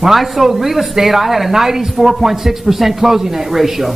When I sold real estate, I had a 94.6% closing ratio.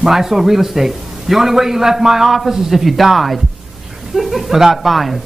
When I sold real estate. The only way you left my office is if you died without buying.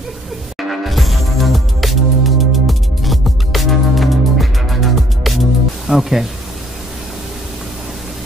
Okay.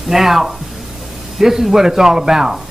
Now, this is what it's all about.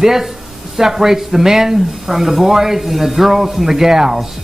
This separates the men from the boys and the girls from the gals,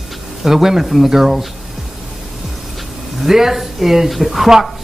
the women from the girls. This is the crux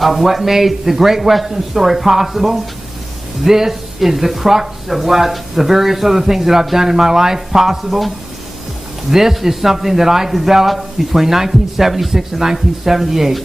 of what made the Great Western Story possible. This is the crux of what the various other things that I've done in my life possible. This is something that I developed between 1976 and 1978.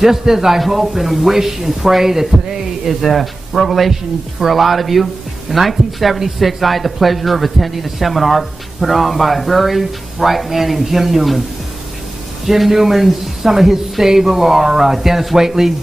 Just as I hope and wish and pray that today is a revelation for a lot of you, in 1976 I had the pleasure of attending a seminar put on by a very bright man named Jim Newman. Jim Newman's, some of his stable are uh, Dennis Waitley,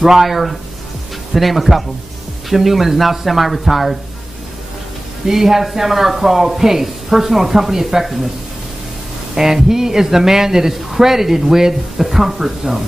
Dreyer, to name a couple. Jim Newman is now semi-retired. He had a seminar called PACE, Personal and Company Effectiveness. And he is the man that is credited with the comfort zone.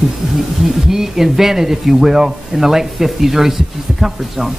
He, he, invented, if you will, in the late 50s, early 60s, the comfort zone.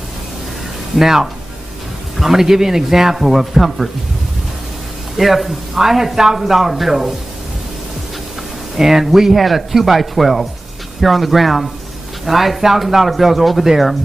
Now, I'm going to give you an example of comfort. If I had $1,000 bills and we had a 2 by 12 here on the ground, and I had $1,000 bills over there,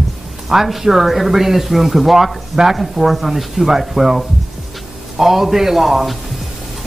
I'm sure everybody in this room could walk back and forth on this 2x12 all day long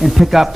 and pick up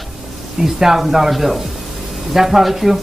these $1,000 bills. Is that probably true?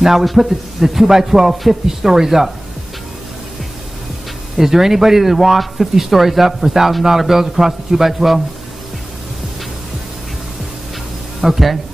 Now we put the, the 2x12 50 stories up. Is there anybody that walk 50 stories up for $1,000 bills across the 2x12? Okay.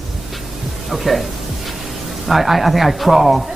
Okay. I, I, I think I crawl.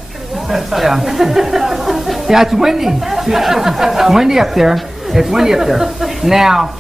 Yeah. Yeah, it's windy. It's windy up there. It's windy up there. Now,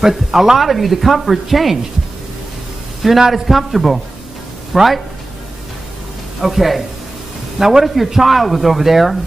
but a lot of you, the comfort changed. You're not as comfortable, right? Okay. Now, what if your child was over there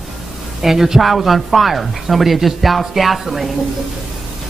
and your child was on fire? Somebody had just doused gasoline,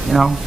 you know?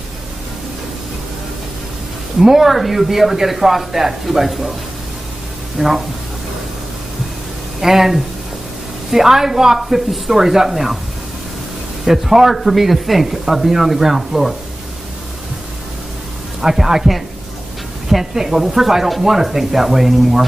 More of you would be able to get across that 2 by 12 you know? And See, I walk 50 stories up now. It's hard for me to think of being on the ground floor. I, can't, I can't, I can't think. Well, first of all, I don't want to think that way anymore.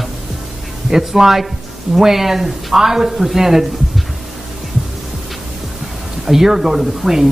It's like when I was presented a year ago to the Queen,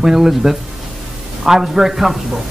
Queen Elizabeth, I was very comfortable.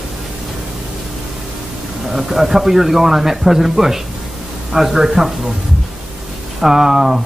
A, a couple years ago when I met President Bush, I was very comfortable. Uh,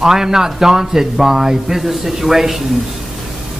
I am not daunted by business situations,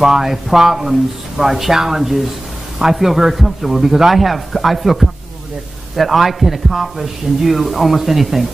by problems, by challenges. I feel very comfortable because I have I feel comfortable that I can accomplish and do almost anything.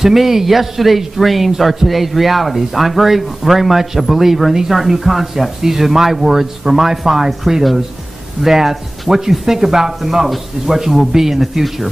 To me, yesterday's dreams are today's realities. I'm very, very much a believer, and these aren't new concepts. These are my words for my five credos, that what you think about the most is what you will be in the future.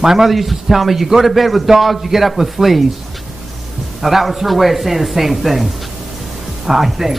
My mother used to tell me, you go to bed with dogs, you get up with fleas. Now that was her way of saying the same thing, I think.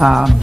Um,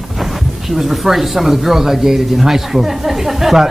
she was referring to some of the girls I dated in high school. but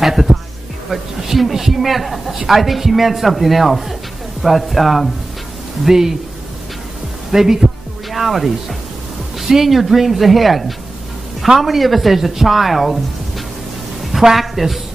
at the time, but she, she meant, she, I think she meant something else. But um, the, they become the realities. Seeing your dreams ahead. How many of us as a child practice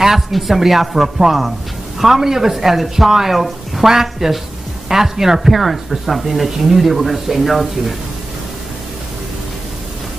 asking somebody out for a prom? How many of us as a child practiced asking our parents for something that you knew they were going to say no to?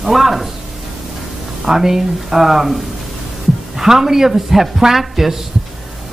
A lot of us. I mean, um, how many of us have practiced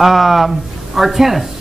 um, our tennis?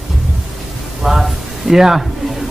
Lots. Yeah.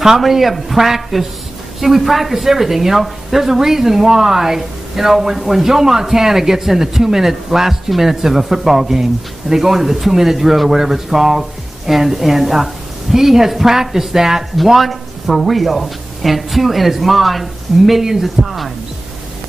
How many have practiced? See, we practice everything, you know. There's a reason why you know, when, when Joe Montana gets in the two minute, last two minutes of a football game, and they go into the two minute drill or whatever it's called, and, and uh, he has practiced that, one, for real, and two, in his mind, millions of times.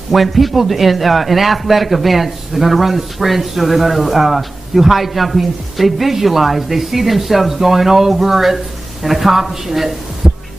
When people in, uh, in athletic events, they're going to run the sprints or they're going to uh, do high jumping, they visualize, they see themselves going over it and accomplishing it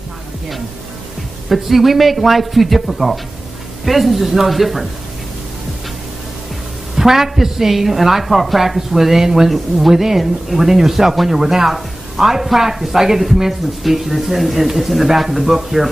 time again. But see, we make life too difficult. Business is no different. Practicing, and I call practice within, when, within, within yourself when you're without. I practice. I give the commencement speech, and it's in, it's in the back of the book here.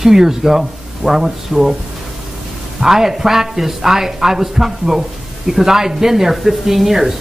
Two years ago, where I went to school, I had practiced. I, I was comfortable because I had been there 15 years.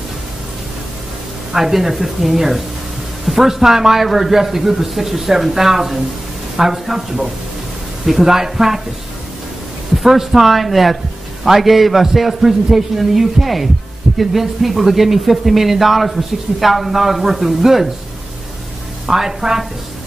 I'd been there 15 years. The first time I ever addressed a group of six or 7,000, I was comfortable because I had practiced. The first time that I gave a sales presentation in the UK to convince people to give me $50 million for $60,000 worth of goods, I had practiced.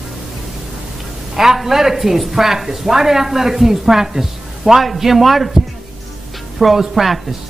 Athletic teams practice. Why do athletic teams practice? Why, Jim, why do tennis pros practice?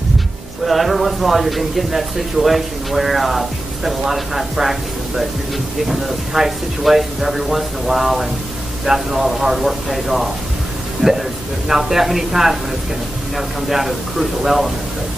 Well, every once in a while you're going to get in that situation where uh, you spend a lot of time practicing, but you're just getting in those tight situations every once in a while, and that's when all the hard work pays off. You know, there's, there's not that many times when it's going to you know come down to the crucial element, but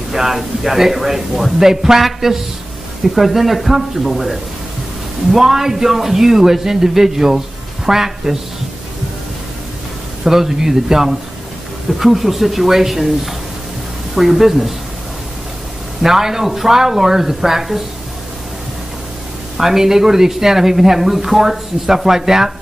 you got you got to get ready for it. They practice because then they're comfortable with it. Why don't you, as individuals, practice? For those of you that don't, the crucial situations for your business. Now I know trial lawyers that practice. I mean, they go to the extent of even having moot courts and stuff like that,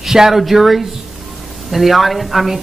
shadow juries in the audience. I mean,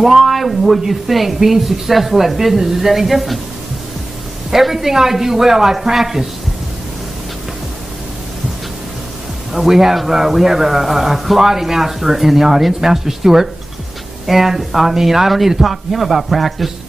why would you think being successful at business is any different? Everything I do well, I practice. We have uh, we have a, a, karate master in the audience, Master Stewart, and I mean I don't need to talk to him about practice.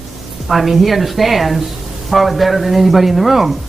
I mean he understands probably better than anybody in the room.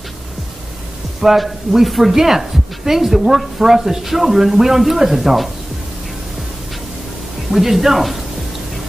But we forget the things that worked for us as children we don't do as adults. We just don't.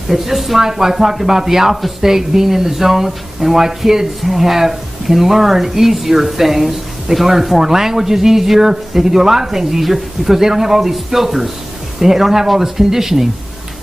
It's just like why I talked about the alpha state being in the zone and why kids have can learn easier things. They can learn foreign languages easier. They can do a lot of things easier because they don't have all these filters. They don't have all this conditioning.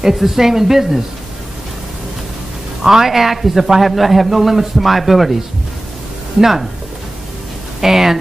It's the same in business. I act as if I have no, have no limits to my abilities. None. And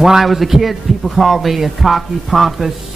when I was a kid, people called me cocky, pompous,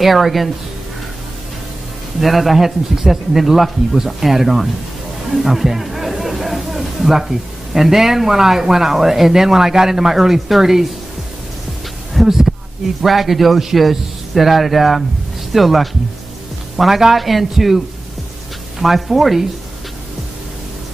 arrogant. Then as I had some success, and then lucky was added on. Okay. Lucky. And then when I when I and then when I got into my early 30s, it was cocky, braggadocious, that I um, still lucky. When I got into my 40s,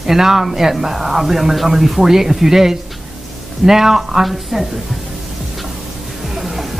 and now I'm at my, I'll be, I'm going to be 48 in a few days. Now I'm eccentric.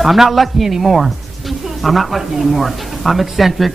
I'm not lucky anymore. I'm not lucky anymore. I'm eccentric.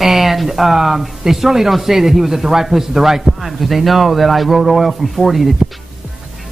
And um, they certainly don't say that he was at the right place at the right time because they know that I rode oil from 40 to.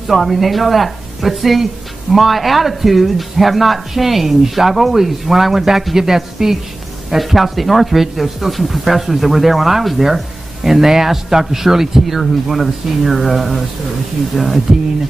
So I mean, they know that. But see, my attitudes have not changed. I've always, when I went back to give that speech at Cal State Northridge, there were still some professors that were there when I was there, and they asked Dr. Shirley Teeter, who's one of the senior, uh, she's a dean,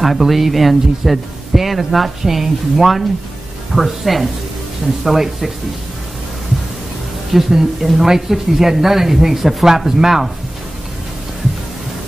I believe, and he said, Dan has not changed one percent since the late 60s just in, in the late 60s, he hadn't done anything except flap his mouth.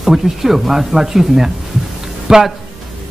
Which was true. A lot, of truth in that. But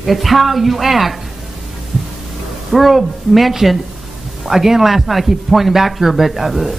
it's how you act. Earl mentioned, again last night, I keep pointing back to her, but uh,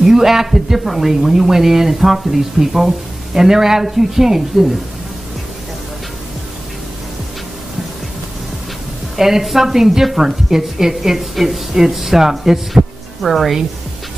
you acted differently when you went in and talked to these people, and their attitude changed, didn't it? And it's something different. It's it, it's it's it's uh, it's contrary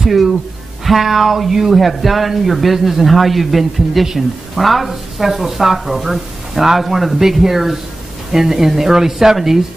to how you have done your business and how you've been conditioned. When I was a successful stockbroker, and I was one of the big hitters in, in the early 70s,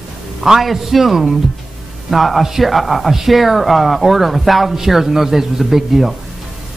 I assumed now, a share, a, a share uh, order of a thousand shares in those days was a big deal.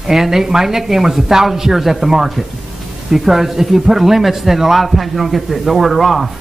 And they, my nickname was a thousand shares at the market. Because if you put limits, then a lot of times you don't get the, the order off.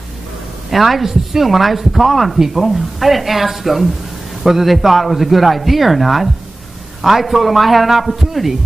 And I just assumed when I used to call on people, I didn't ask them whether they thought it was a good idea or not. I told him I had an opportunity.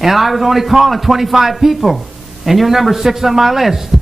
And I was only calling 25 people. And you're number six on my list.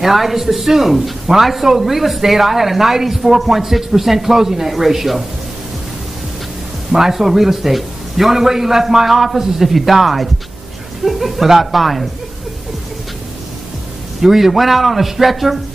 And I just assumed. When I sold real estate, I had a 94.6% closing rate ratio. When I sold real estate. The only way you left my office is if you died without buying. You either went out on a stretcher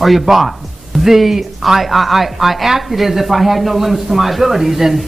or you bought. The I, I, I acted as if I had no limits to my abilities, and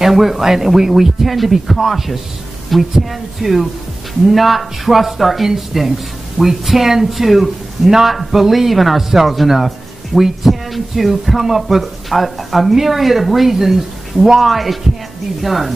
and we and we, we tend to be cautious. We tend to not trust our instincts. We tend to not believe in ourselves enough. We tend to come up with a, a myriad of reasons why it can't be done.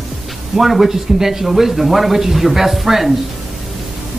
One of which is conventional wisdom. One of which is your best friends.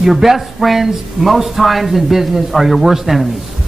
Your best friends, most times in business, are your worst enemies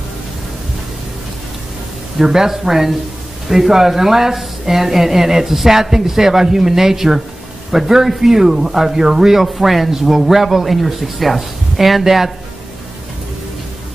your best friends because unless, and, and, and it's a sad thing to say about human nature, but very few of your real friends will revel in your success. And that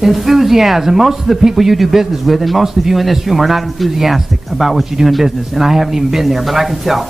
enthusiasm, most of the people you do business with, and most of you in this room are not enthusiastic about what you do in business. And I haven't even been there, but I can tell.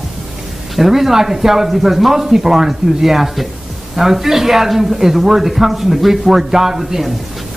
And the reason I can tell is because most people aren't enthusiastic. Now, enthusiasm is a word that comes from the Greek word God within.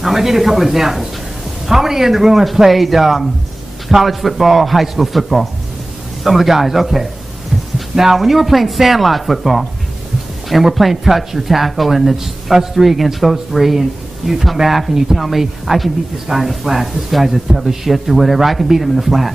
I'm going to give you a couple examples. How many in the room have played um, college football, high school football? Some of the guys, okay. Now, when you were playing sandlot football, and we're playing touch or tackle, and it's us three against those three, and you come back and you tell me, I can beat this guy in the flat. This guy's a tub of shit or whatever. I can beat him in the flat.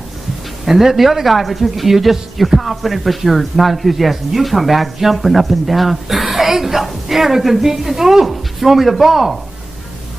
And the, the other guy, but you're, you're just, you're confident, but you're not enthusiastic. You come back jumping up and down. Hey, damn, I can beat this. Ooh, throw me the ball.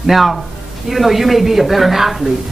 Now, even though you may be a better athlete,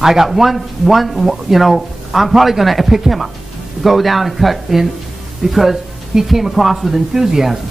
I got one, one, you know, I'm probably going to pick him up, go down and cut in, because he came across with enthusiasm.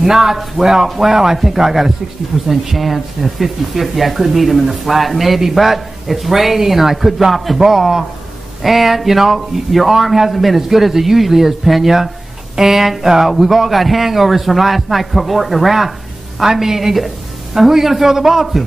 Not, well, well, I think I got a 60% chance, 50-50, I could beat him in the flat, maybe, but it's raining and I could drop the ball. And, you know, your arm hasn't been as good as it usually is, Pena. And uh, we've all got hangovers from last night cavorting around. I mean, who are you going to throw the ball to?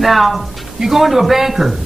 Now, you go into a banker.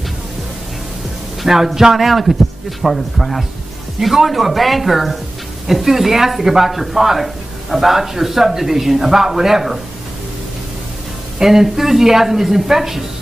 Now, John Allen could teach this part of the class. You go into a banker enthusiastic about your product, about your subdivision, about whatever. And enthusiasm is infectious.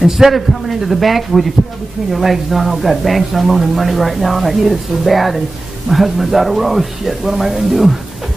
Instead of coming into the bank with your tail between your legs, going, oh God, banks are loaning money right now and I need it so bad and my husband's out of work, shit, what am I going to do?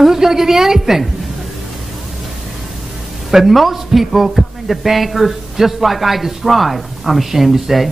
And who's going to give you anything? But most people come into bankers just like I described, I'm ashamed to say.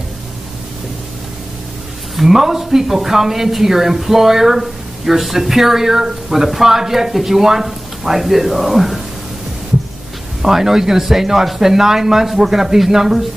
Most people come into your employer, your superior, with a project that you want like this. Oh, oh I know he's going to say, no, I've spent nine months working up these numbers.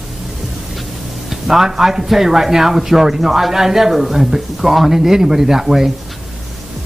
Now, I, I can tell you right now, which you already know, I, I never have gone into anybody that way.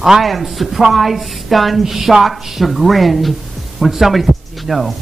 I am surprised, stunned, shocked, chagrined when somebody tells me no.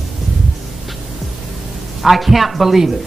I can't believe it.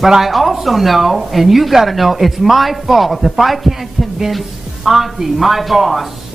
But I also know, and you've got to know, it's my fault if I can't convince Auntie, my boss,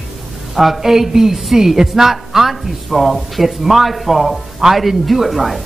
of ABC. It's not Auntie's fault. It's my fault. I didn't do it right.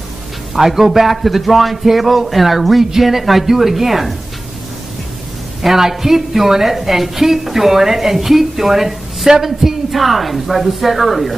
I go back to the drawing table and I regen it and I do it again. And I keep doing it and keep doing it and keep doing it 17 times, like we said earlier.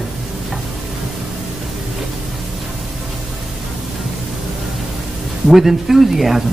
With enthusiasm.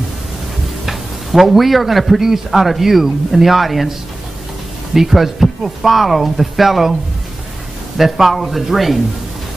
What we are going to produce out of you in the audience, because people follow the fellow that follows a dream.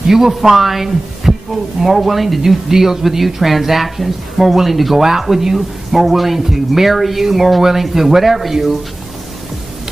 You will find people more willing to do deals with you, transactions, more willing to go out with you, more willing to marry you, more willing to whatever you,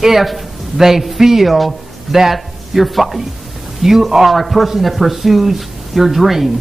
if they feel that you're you are a person that pursues your dream.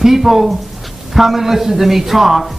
People come and listen to me talk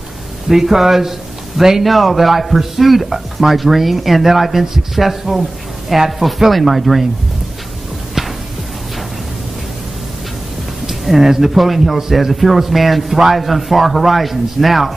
because they know that I pursued my dream and that I've been successful at fulfilling my dream. And as Napoleon Hill says, a fearless man thrives on far horizons. Now,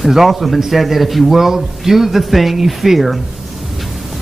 it has also been said that if you will do the thing you fear,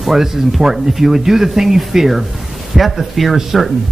boy, this is important. If you would do the thing you fear, death of fear is certain.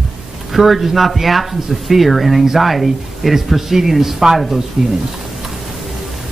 Courage is not the absence of fear and anxiety. It is proceeding in spite of those feelings.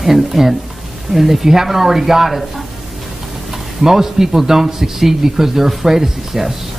And, and, and if you haven't already got it, most people don't succeed because they're afraid of success.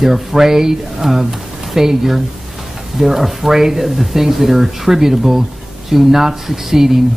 They're afraid of failure. They're afraid of the things that are attributable to not succeeding.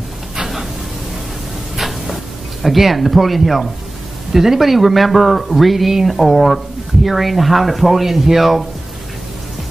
Again, Napoleon Hill. Does anybody remember reading or hearing how Napoleon Hill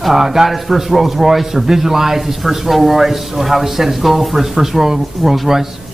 uh, got his first Rolls Royce or visualized his first Rolls Royce or how he set his goal for his first Rolls Royce?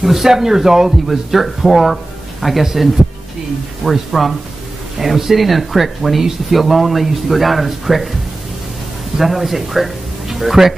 He was seven years old. He was dirt poor, I guess in Tennessee, where he's from. And he was sitting in a creek when he used to feel lonely. He used to go down to this creek. Is that how they say it? creek? Creek.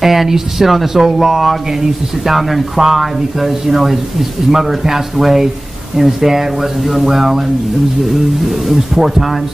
And he used to sit on this old log and he used to sit down there and cry because, you know, his, his, his mother had passed away and his dad wasn't doing well and it was, it was, it was poor times.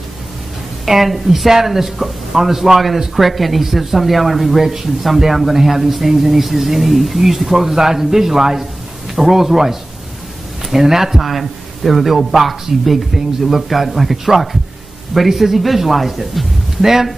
And he sat in this on this log in this creek, and he says, "Someday I'm going to be rich, and someday I'm going to have these things." And he says, and he, he used to close his eyes and visualize a Rolls Royce. And in that time, there were the old boxy big things that looked like a truck. But he says he visualized it. Then,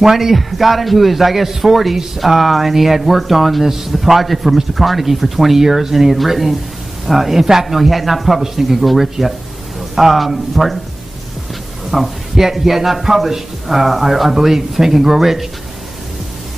when he got into his, I guess, 40s, uh, and he had worked on this the project for Mr. Carnegie for 20 years, and he had written, uh, in fact, no, he had not published Think and Grow Rich yet. Um, pardon? Oh, he had, he had not published, uh, I, I believe, Think and Grow Rich.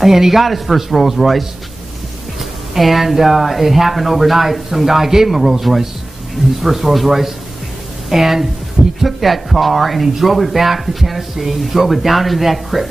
And he got his first Rolls Royce, and uh, it happened overnight. Some guy gave him a Rolls Royce, his first Rolls Royce, and he took that car and he drove it back to Tennessee. He drove it down into that creek,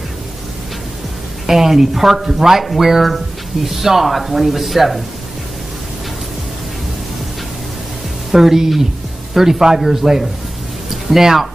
and he parked it right where he saw it when he was seven. 30, 35 years later. Now,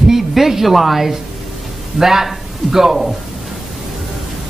he visualized that goal.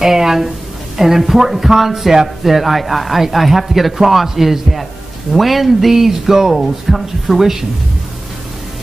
And an important concept that I, I, I have to get across is that when these goals come to fruition,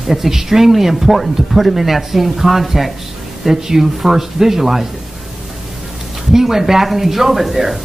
it's extremely important to put them in that same context that you first visualized it. He went back and he drove it there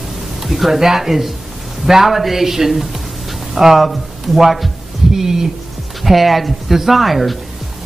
because that is validation of what he had desired.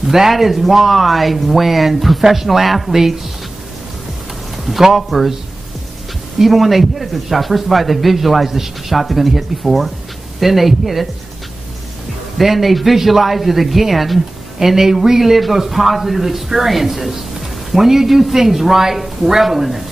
That is why when professional athletes, golfers, even when they hit a good shot, first of all, they visualize the shot they're going to hit before, then they hit it, then they visualize it again, and they relive those positive experiences. When you do things right, revel in it.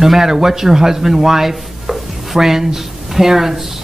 No matter what your husband, wife, friends, parents,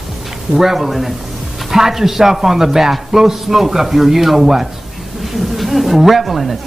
revel in it. Pat yourself on the back, blow smoke up your you know what revel in it.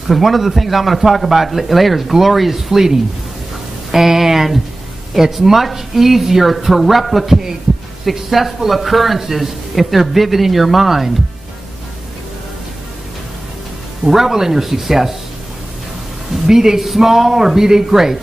Because one of the things I'm going to talk about later is glory is fleeting. And it's much easier to replicate successful occurrences if they're vivid in your mind. Revel in your success. Be they small or be they great.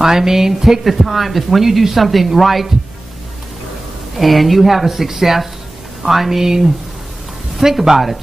I mean, take the time to, when you do something right and you have a success, I mean, think about it.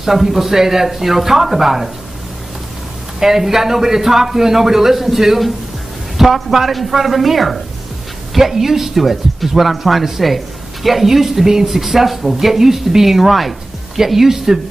Some people say that, you know, talk about it. And if you got nobody to talk to and nobody to listen to, talk about it in front of a mirror. Get used to it, is what I'm trying to say. Get used to being successful. Get used to being right. Get used to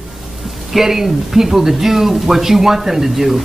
getting people to do what you want them to do.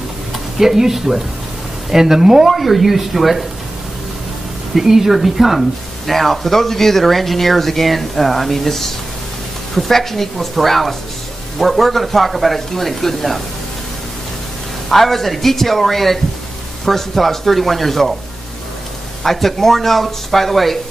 Get used to it. And the more you're used to it, the easier it becomes. Now, for those of you that are engineers, again, uh, I mean, this perfection equals paralysis what we're going to talk about is doing it good enough. I was a detail-oriented person until I was 31 years old. I took more notes. By the way,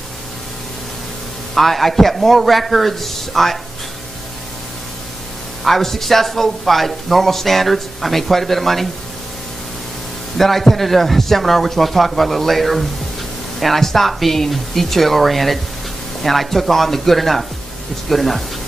I, I kept more records. I, I was successful by normal standards. I made quite a bit of money. Then I attended a seminar, which we'll talk about a little later, and I stopped being detail-oriented, and I took on the good enough. It's good enough.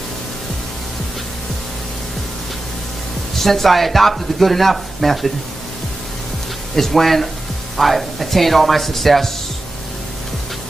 Since I adopted the good enough method is when I attained all my success,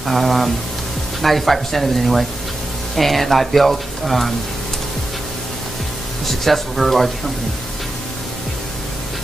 um, 95% of it anyway, and I built um, a successful, very large company.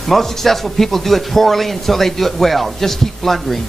Most successful people do it poorly until they do it well. Just keep blundering.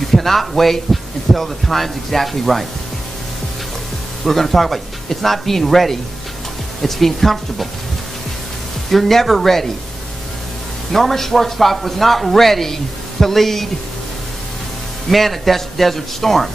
You cannot wait until the time's exactly right. We're going to talk about it's not being ready, it's being comfortable. You're never ready. Norman Schwarzkopf was not ready to lead Man at Des Desert Storm.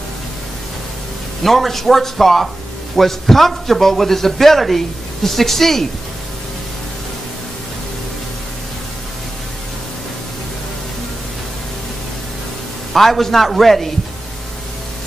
Norman Schwarzkopf was comfortable with his ability to succeed. I was not ready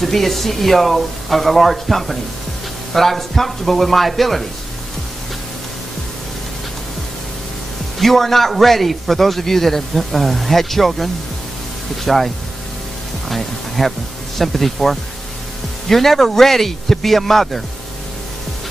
to be a CEO of a large company. but I was comfortable with my abilities. You are not ready, for those of you that have uh, had children, which I, I have sympathy for, you're never ready to be a mother.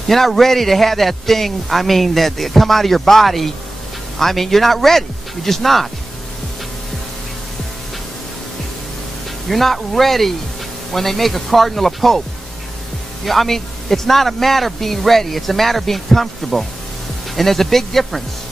You're not ready to have that thing, I mean, that, that come out of your body. I mean, you're not ready. You're just not. You're not ready when they make a cardinal a pope. You know, I mean, it's not a matter of being ready. It's a matter of being comfortable. And there's a big difference.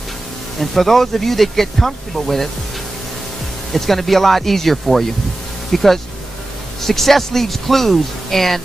And for those of you that get comfortable with it, it's going to be a lot easier for you. Because success leaves clues. And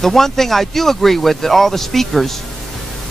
the one thing I do agree with that all the speakers,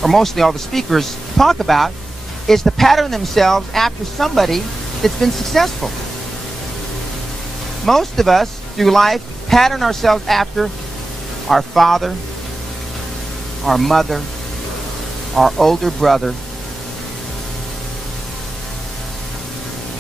or mostly all the speakers, talk about is to pattern themselves after somebody that's been successful. Most of us, through life, pattern ourselves after our father, our mother, our older brother.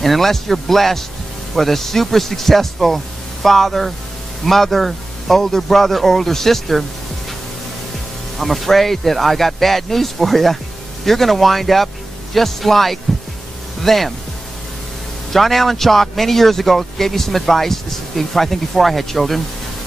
And unless you're blessed with a super successful father, mother, older brother, older sister, I'm afraid that I got bad news for you. You're going to wind up just like them. John Allen Chalk, many years ago, gave me some advice. This is, I think, before I had children,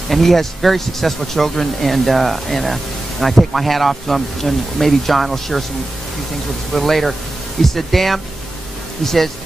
and he has very successful children, and uh, and, uh, and I take my hat off to him. And maybe John will share some few things with us a little later. He said, Dan, he says,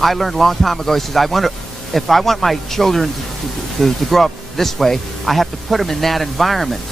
"I learned a long time ago." He says, "I want to, if I want my children to, to, to grow up this way, I have to put them in that environment."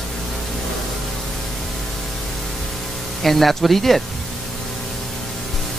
And that's what he did.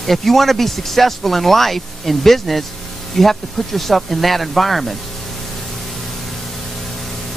If you want to be successful in life, in business, you have to put yourself in that environment.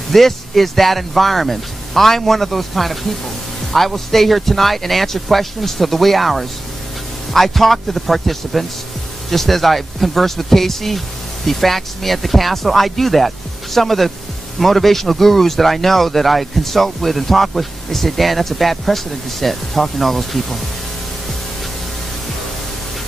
This is that environment. I'm one of those kind of people. I will stay here tonight and answer questions till the wee hours. I talk to the participants, just as I converse with Casey. He faxed me at the castle. I do that. Some of the motivational gurus that I know that I consult with and talk with, they say, Dan, that's a bad precedent to set, talking to all those people.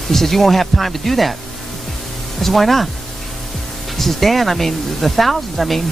He says, you won't have time to do that. I said, why not? He says, Dan, I mean, the thousands, I mean,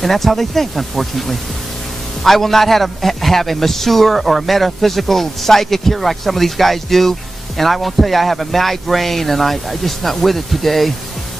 and that's how they think, unfortunately. I will not have a, have a masseur or a metaphysical psychic here like some of these guys do. And I won't tell you I have a migraine and I, I'm just not with it today.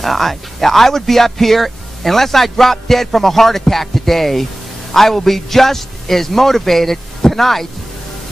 Uh, I, I would be up here, unless I drop dead from a heart attack today, I will be just as motivated tonight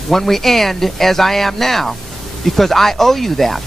when we end as I am now because I owe you that.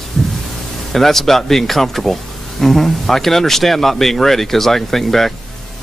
And that's about being comfortable. Mm-hmm. I can understand not being ready because I can think back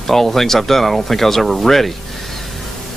all the things I've done. I don't think I was ever ready.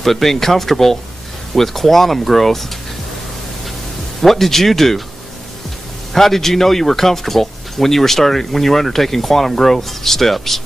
But being comfortable with quantum growth, what did you do? How did you know you were comfortable when you were starting when you were undertaking quantum growth steps?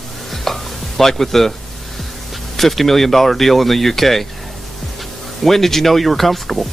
Like with the $50 million deal in the UK. When did you know you were comfortable?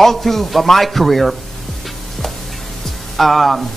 all through my career, um,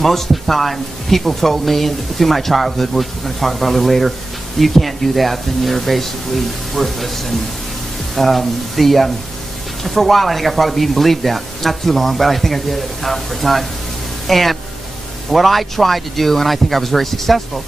most of the time, people told me, and through my childhood, which we're going to talk about a little later, you can't do that, then you're basically worthless. And um, the um, for a while, I think I probably even believed that. Not too long, but I think I did at a time for a time. And what I tried to do, and I think I was very successful,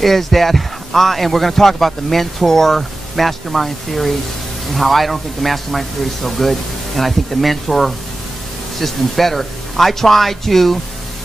is that, I, and we're going to talk about the mentor mastermind theories and how I don't think the mastermind theory is so good, and I think the mentor system's better. I tried to,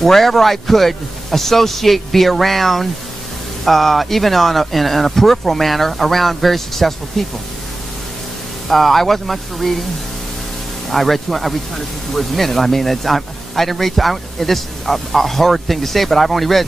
wherever I could, associate, be around, uh, even on a, in, a, in, a, peripheral manner, around very successful people. Uh, I wasn't much for reading. I read two, I read 250 words a minute. I mean, I'm, I didn't read. I, this is a, a hard thing to say, but I've only read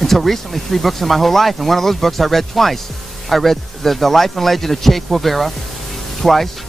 until recently three books in my whole life, and one of those books I read twice. I read the, the Life and Legend of Che Guevara twice.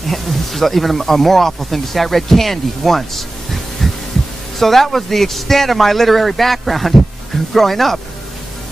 This is even a, a more awful thing to say. I read Candy once. so that was the extent of my literary background growing up.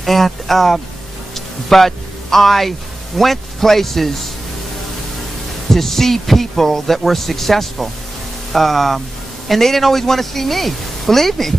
And uh, but I went places to see people that were successful, um, and they didn't always want to see me. Believe me.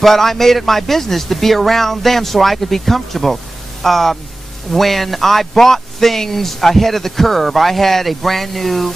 But I made it my business to be around them so I could be comfortable. Um, when I bought things ahead of the curve, I had a brand new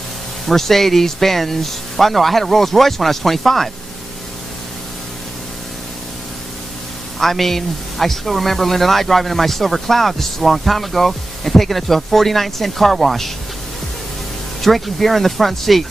Mercedes Benz. Well, no, I had a Rolls Royce when I was 25. I mean, I still remember Linda and I driving in my silver cloud, this is a long time ago, and taking it to a 49 cent car wash. Drinking beer in the front seat.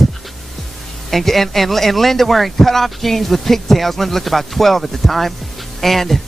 And, and, and, and Linda wearing cutoff jeans with pigtails. Linda looked about 12 at the time. And,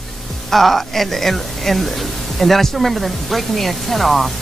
uh, and, and, and, and then I still remember them breaking the antenna off.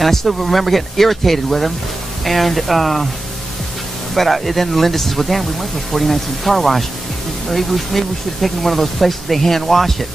And I still remember getting irritated with them. And, uh, but I, then Linda says, well, damn, we went to a 49 cent car wash. Maybe we, maybe we should have taken one of those places they hand wash it.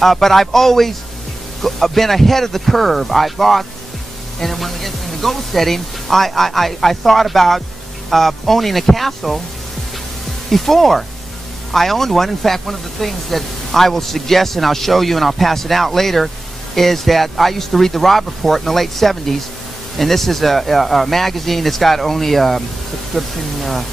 Uh, but I've always uh, been ahead of the curve. I thought, and when we get in the goal setting, I, I, I, thought about uh, owning a castle before. I owned one. In fact, one of the things that I will suggest and I'll show you and I'll pass it out later is that I used to read the Robb Report in the late 70s. And this is a, a, a magazine that's got only a subscription uh,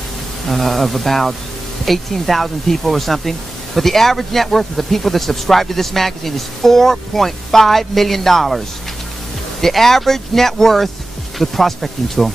uh, of about 18,000 people or something. But the average net worth of the people that subscribe to this magazine is $4.5 million. The average net worth, the prospecting tool,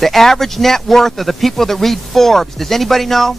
the average net worth of the people that read Forbes, does anybody know?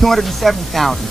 270,000.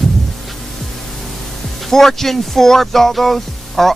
Fortune, Forbes, all those are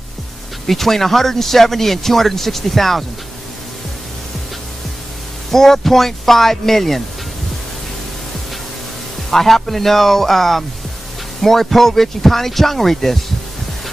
between 170 and 260,000. 4.5 million. I happen to know um, Maury Povich and Connie Chung read this.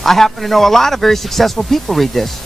I happen to know a lot of very successful people read this.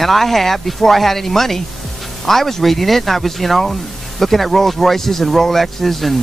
And I have, before I had any money, I was reading it and I was, you know, looking at Rolls Royces and Rolexes and,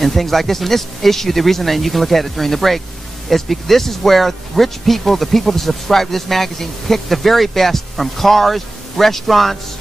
and things like this. And this issue, the reason, and you can look at it during the break, is because this is where rich people, the people that subscribe to this magazine, pick the very best from cars, restaurants,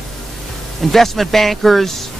investment bankers,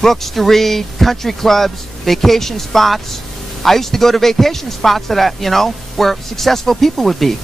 books to read, country clubs, vacation spots. I used to go to vacation spots that I, you know, where successful people would be,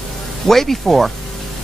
way before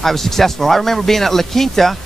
I was successful. I remember being at La Quinta.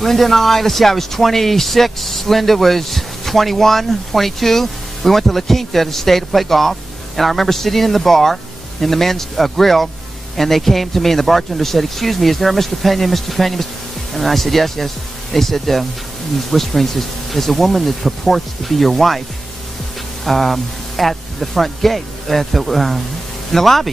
Linda and I, let's see, I was 26. Linda was 21, 22. We went to La Quinta to stay to play golf. And I remember sitting in the bar, in the men's uh, grill, and they came to me, and the bartender said, Excuse me, is there a Mr. Pena, Mr. Pena? Mr. And I said, Yes, yes. They said, um, he's whisperings is There's a woman that purports to be your wife um, at the front gate, at the, uh, in the lobby.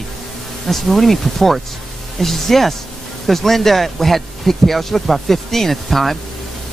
And I said, well, what do you mean purports? And she says, yes, because Linda had pigtails. She looked about 15 at the time,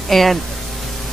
and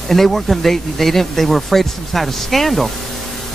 and they weren't going. They they didn't. They were afraid of some kind of scandal.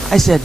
I said,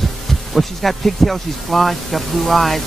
well, she's got pigtails. She's blonde. She's got blue eyes.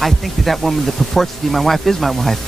I think that that woman that purports to be my wife is my wife.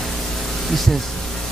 He says,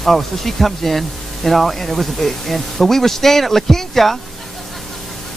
oh, so she comes in, you know, and it was and but we were staying at La Quinta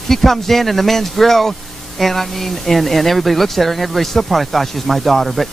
she comes in in the men's grill, and I mean, and, and everybody looks at her, and everybody still probably thought she was my daughter. But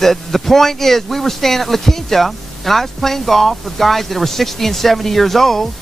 the, the point is, we were staying at La Quinta, and I was playing golf with guys that were 60 and 70 years old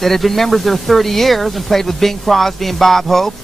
that had been members there 30 years and played with Bing Crosby and Bob Hope.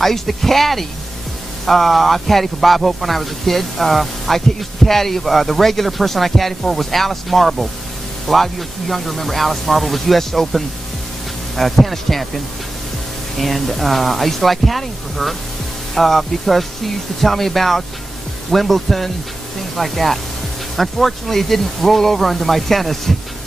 I used to caddy. Uh, I caddied for Bob Hope when I was a kid. Uh, I used to caddy. Uh, the regular person I caddied for was Alice Marble. A lot of you are too young to remember Alice Marble was U.S. Open uh, tennis champion, and uh, I used to like caddying for her uh, because she used to tell me about Wimbledon, things like that. Unfortunately, it didn't roll over onto my tennis,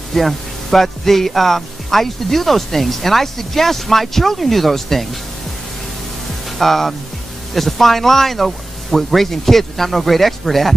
Jim. But the um, I used to do those things, and I suggest my children do those things. Um, there's a fine line, though, with raising kids, which I'm no great expert at.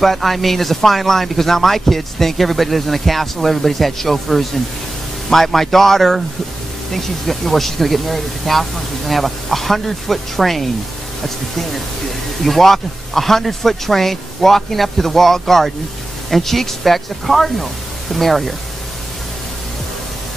But I mean, there's a fine line because now my kids think everybody lives in a castle, everybody's had chauffeurs, and my, my daughter thinks she's gonna, well, she's going to get married at the castle. She's going to have a, a hundred foot train. That's the thing. You walk a hundred foot train, walking up to the walled garden, and she expects a cardinal to marry her.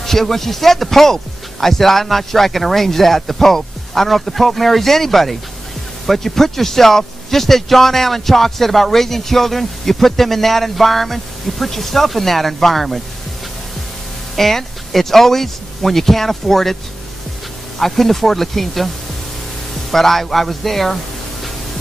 She, when she said the Pope, I said, I'm not sure I can arrange that, the Pope. I don't know if the Pope marries anybody. But you put yourself, just as John Allen Chalk said about raising children, you put them in that environment, you put yourself in that environment. And it's always when you can't afford it. I couldn't afford La Quinta, but I, I was there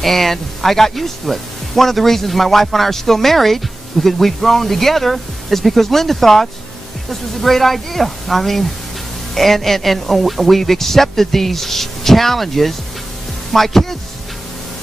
and I got used to it. One of the reasons my wife and I are still married, because we've grown together, is because Linda thought this was a great idea. I mean, and, and, and we've accepted these challenges. My kids,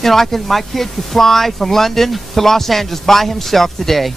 you know, I can, my kid could fly from London to Los Angeles by himself today.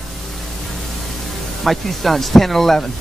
My two sons, 10 and 11.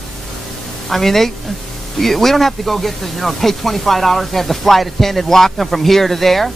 I mean, they we don't have to go get the, you know, pay $25 to have the flight attendant walk them from here to there.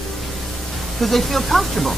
Because they feel comfortable.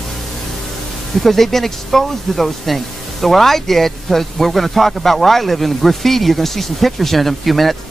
Because they've been exposed to those things. So what I did, because we're going to talk about where I live in the graffiti, you're going to see some pictures here in a few minutes.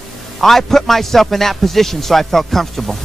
I put myself in that position so I felt comfortable.